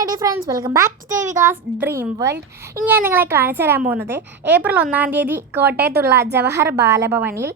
My dear friends welcome back to Devika's dream world ഇനി ഞാൻ നിങ്ങളെ കാണിച്ചു തരാൻ പോകുന്നത് ഏപ്രിൽ ഒന്നാം തീയതി കോട്ടയത്തുള്ള ജവഹർ ബാലഭവനിൽ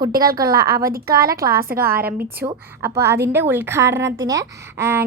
കുട്ടികൾക്കുള്ള അവധിക്കാല ക്ലാസ്സുകൾ ആരംഭിച്ചു. അപ്പോൾ അതിന്റെ ഉദ്ഘാടനത്തിന്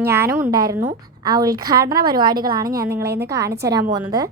ഞാനും ഉണ്ടായിരുന്നു. ആ ഉദ്ഘാടന പരിപാടികളാണ് ഞാൻ നിങ്ങളെ ഇന്ന് കാണിച്ചു തരാൻ പോകുന്നത്.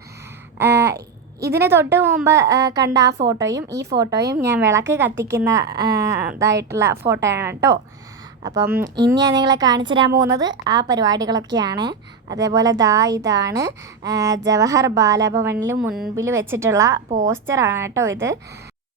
ഇതിന് തൊട്ട് മുമ്പ് കണ്ട ആ ഫോട്ടോയും ഈ ഫോട്ടോയും ഞാൻ വിളക്ക് കത്തിക്കുന്നതായിട്ടുള്ള ഫോട്ടോയാണ് കേട്ടോ. അപ്പം ഇനി ഞാൻ നിങ്ങളെ കാണിച്ചു തരാൻ പോകുന്നത് ആ പരിപാടികളൊക്കെയാണ്. അതേപോലെ ദാ ഇതാണ് ജവഹർ ബാലഭവനിൽ മുൻപിൽ വെച്ചിട്ടുള്ള പോസ്റ്ററാണ് കേട്ടോ ഇത്.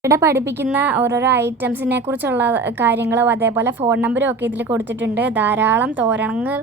ഇവിടെ പഠിപ്പിക്കുന്ന ഓരോരോ ഐറ്റംസിനെ കുറിച്ചുള്ള കാര്യങ്ങളും അതേപോലെ ഫോൺ നമ്പറും ഒക്കെ ഇതിൽ കൊടുത്തിട്ടുണ്ട്. ധാരാളം തോരണങ്ങൾ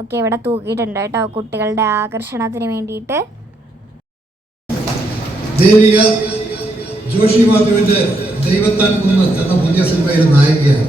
ഒക്കെ ഇവിടെ തൂക്കിയിട്ടുണ്ട് കേട്ടോ കുട്ടികളുടെ ആകർഷണത്തിന് വേണ്ടിയിട്ട്. ജോഷി മാത്യുവിന്റെ ദൈവത്താൻ കുന്ന് എന്ന പുതിയ സിനിമയിലെ നായികയാണ്.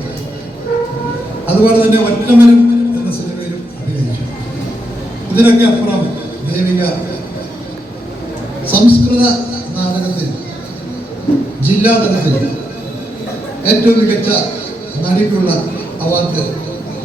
അതുപോലെ തന്നെ ഒറ്റമരം എന്ന സിനിമയിലും അഭിനയിച്ചു. ഇതിനൊക്കെ അപ്പുറം ദേവിക സംസ്കൃത നാടകത്തിൽ ജില്ലാ തലത്തിൽ ഏറ്റവും മികച്ച നടിക്കുള്ള അവാർഡ്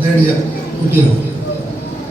നേടിയ കുട്ടിയാണ്.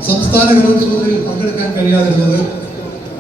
സംസ്ഥാന കലോത്സവത്തിൽ പങ്കെടുക്കാൻ കഴിയാതിരുന്നത്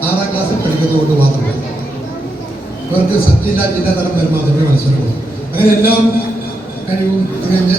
ആറാം ക്ലാസ്സിൽ പഠിക്കുന്നതുകൊണ്ട് മാത്രമാണ് ഇവർക്ക് സബ് ജില്ലാ ജില്ലാതലം വരെ മാത്രമേ മത്സരമുള്ളൂ അങ്ങനെ എല്ലാം കഴിവും തികഞ്ഞ്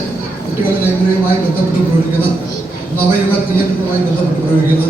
കുട്ടികളുടെ ലൈബ്രറിയുമായി ബന്ധപ്പെട്ട് പ്രവർത്തിക്കുന്ന നവയുഗ തിയേറ്ററുമായി ബന്ധപ്പെട്ട് പ്രവർത്തിക്കുന്ന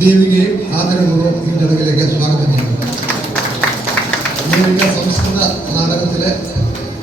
ദീപികയും ആദരപൂർവം ഈ ചടങ്ങിലേക്ക് സ്വാഗതം ചെയ്യുന്നു. സംസ്കൃത നാടകത്തിലെ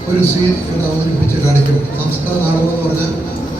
ഒരു സീൻ ഇവിടെ അവതരിപ്പിച്ച് കാണിക്കും. സംസ്കൃത നാടകം എന്ന് പറഞ്ഞാൽ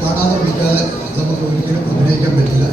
കാണാതെ പിടിക്കാതെ നമുക്ക് ഒരിക്കലും അഭിനയിക്കാൻ പറ്റില്ല.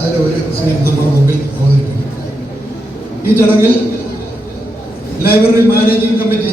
അതിലെ ഒരു സീൻ നമ്മുടെ മുമ്പിൽ അവതരിപ്പിക്കും. ഈ ചടങ്ങിൽ ലൈബ്രറി മാനേജിംഗ് കമ്മിറ്റി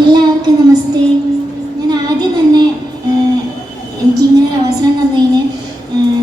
എല്ലാവർക്കും നമസ്തേ. ഒരു തന്നതിന്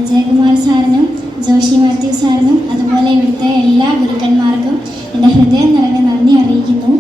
ജയകുമാർ സാറിനും ജോഷി മാത്യു സാറിനും അതുപോലെ ഇവിടുത്തെ എല്ലാ ഗുരുക്കന്മാർക്കും എന്റെ ഹൃദയം നിറഞ്ഞ നന്ദി അറിയിക്കുന്നു.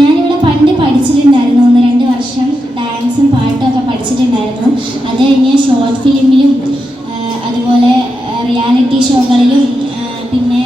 ഞാനിവിടെ പണ്ട് പഠിച്ചിട്ടുണ്ടായിരുന്നു. ഒന്ന് രണ്ട് വർഷം ഡാൻസും പാട്ടും ഒക്കെ പഠിച്ചിട്ടുണ്ടായിരുന്നു. അത് കഴിഞ്ഞ് ഷോർട്ട് ഫിലിമിലും അതുപോലെ റിയാലിറ്റി ഷോകളിലും പിന്നെ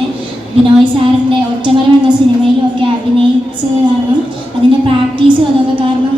ബിനോയ് സാറിന്റെ ഒറ്റമരം എന്ന സിനിമയിലും ഒക്കെ അഭിനയിച്ചത് കാരണം അതിന്റെ പ്രാക്ടീസും അതൊക്കെ കാരണം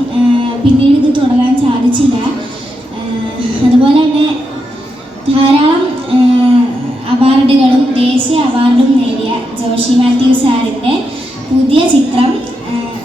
പിന്നീട് ഇത് തുടരാൻ സാധിച്ചില്ല. അതുപോലെ തന്നെ ധാരാളം അവാർഡുകളും ദേശീയ അവാർഡും നേടിയ ജോഷി മാത്യു സാറിന്റെ പുതിയ ചിത്രം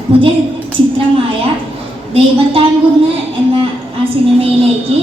പുതിയ ചിത്രമായ ദൈവത്താൻകുന്ന് എന്ന ആ സിനിമയിലേക്ക്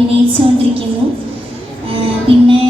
അഭിനയിച്ചുകൊണ്ടിരിക്കുന്നു. പിന്നെ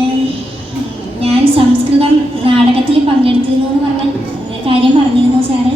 ഞാൻ സംസ്കൃതം നാടകത്തിൽ പങ്കെടുത്തിരുന്നു എന്ന് പറഞ്ഞ കാര്യം പറഞ്ഞിരുന്നു സാറ്.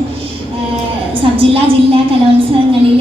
സബ് ജില്ലാ ജില്ലാ കലോത്സവങ്ങളിൽ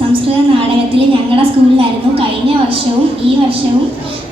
സംസ്കൃത നാടകത്തിൽ ഞങ്ങളുടെ സ്കൂളിലായിരുന്നു കഴിഞ്ഞ വർഷവും ഈ വർഷവും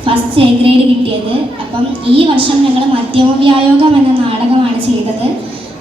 ഫസ്റ്റ് എ ഗ്രേഡ് കിട്ടിയത്. അപ്പം ഈ വർഷം ഞങ്ങൾ മധ്യമവ്യായോഗം എന്ന നാടകമാണ് ചെയ്തത്.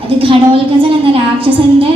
അത് ഘടോൽഗജൻ എന്ന രാക്ഷസന്റെ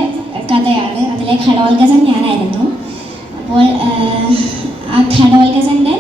കഥയാണ്. അതിലെ ഘടോൽഗജൻ ഞാനായിരുന്നു. അപ്പോൾ ആ ഘടോത്കജന്റെ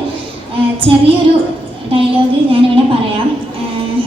ചെറിയൊരു ഡയലോഗ് ഞാനിവിടെ പറയാം. ആഹ്,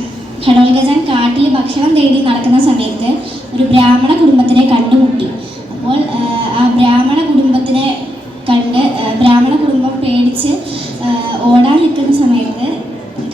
കാട്ടിൽ ഭക്ഷണം തേടി നടക്കുന്ന സമയത്ത് ഒരു ബ്രാഹ്മണ കുടുംബത്തിനെ കണ്ടുമുട്ടി. അപ്പോൾ ആ ബ്രാഹ്മണ കുടുംബത്തിനെ കണ്ട് ബ്രാഹ്മണ കുടുംബം പേടിച്ച് ഓടാൻ നിൽക്കുന്ന സമയത്ത്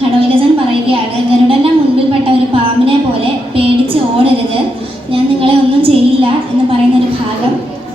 ഘടോത്കജൻ പറയുകയാണ് ഗരുഡന്റെ മുൻപിൽപ്പെട്ട ഒരു പാമ്പിനെ പോലെ പേടിച്ച് ഓടരുത്. ഞാൻ നിങ്ങളെ ഒന്നും ചെയ്യില്ല എന്ന് പറയുന്ന ഒരു ഭാഗം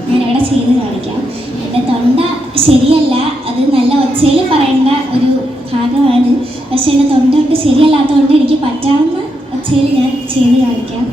ഞാൻ ഇവിടെ ചെയ്ത് കാണിക്കാം. എന്റെ തൊണ്ട ശരിയല്ല അത് നല്ല ഒച്ചയിൽ പറയേണ്ട ഒരു ഭാഗമാണ് പക്ഷേ എന്റെ തൊണ്ട കൊണ്ട് ശരിയല്ലാത്തതുകൊണ്ട് എനിക്ക് പറ്റാവുന്ന ഒച്ചയിൽ ഞാൻ ചെയ്ത് കാണിക്കാം.